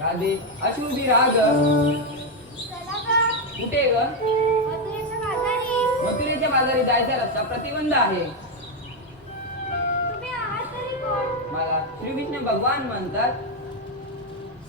राधे अशुभी राग. चला का कुठे ग? मथुरेच्या बाजारी जायचा रस्ता प्रतिबंध आहे. मला श्रीकृष्ण भगवान म्हणतात.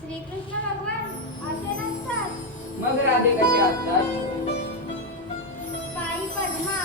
श्रीकृष्ण भगवान असे नसतात मग राधे कसे असतात? पायी पद्मा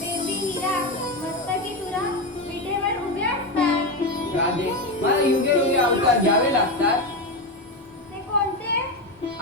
बेंबी हिरा मस्तकी तुरा विटेवर उभे असतात. राधे मला युगे युगे अवतार घ्यावे लागतात.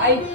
ऐक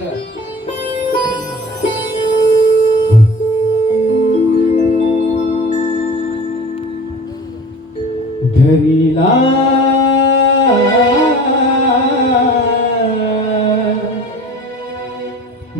धरीला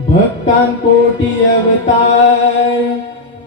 भक्तांपोटी अवतार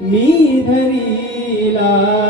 मी धरीला.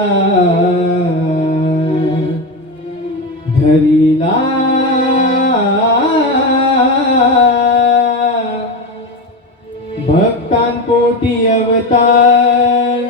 भक्तांपोटी अवतार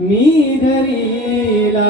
मी धरीला.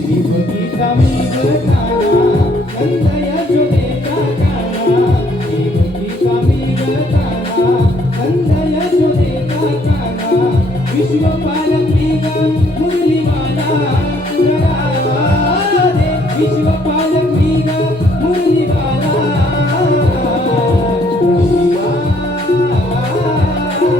देवकीचा मी राधे. विश्वपालक मी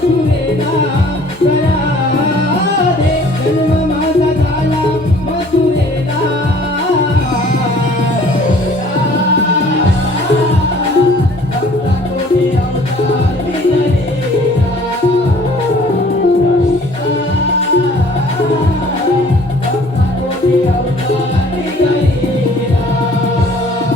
Hallelujah.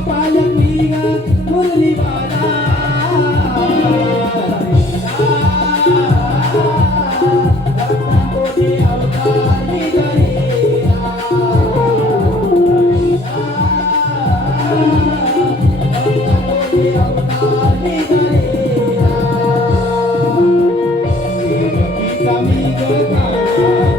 papá.